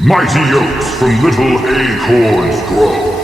Mighty oaks from little acorns grow.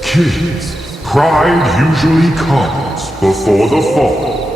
Kids, pride usually comes before the fall.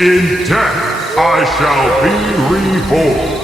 In death I shall be reborn.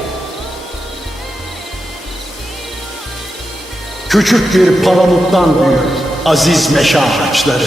Küçük bir palamuttan büyür aziz meşe ağaçları.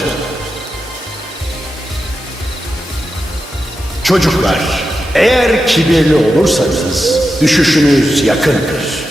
Çocuklar, eğer kibirli olursanız düşüşünüz yakındır.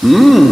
Hmm,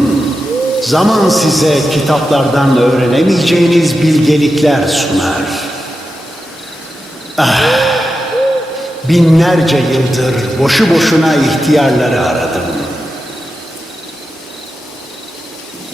zaman size kitaplardan öğrenemeyeceğiniz bilgelikler sunar. Ah, binlerce yıldır boşu boşuna ihtiyarları aradım.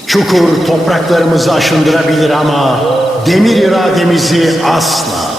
Çukur topraklarımızı aşındırabilir ama demir irademizi asla.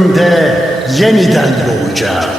Öldüğümde yeniden doğacağım.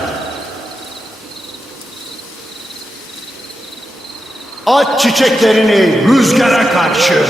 Aç çiçeklerini rüzgara karşı.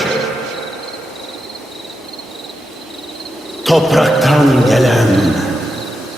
Topraktan gelen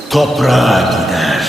toprağa gider.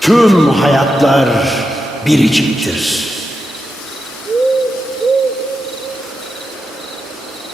Tüm hayatlar biriciktir.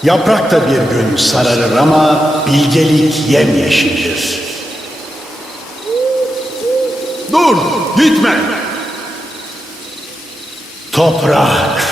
Yaprak da bir gün sararır ama bilgelik yemyeşildir. Dur, gitme. Toprak